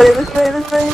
way, this way, this way.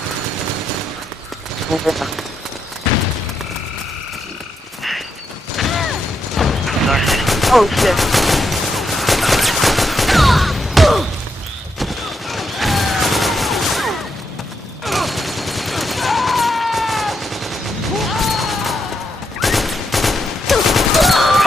Oh shit.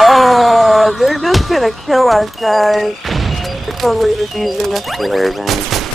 Oh, they're just gonna kill us, guys. They're totally just using us for their revenge.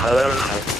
다음에来.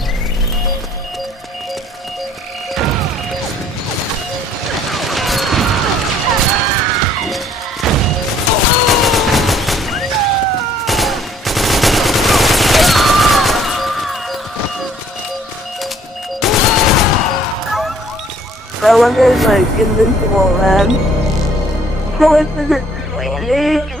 That one is like invincible, man. How is it landing?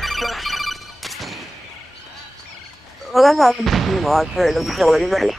Well, that happens to me a lot, so it doesn't kill anybody.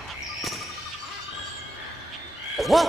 What?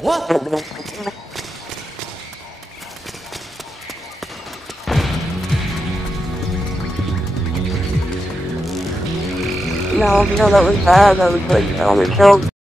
What? No, no, that was bad. That was like, I only killed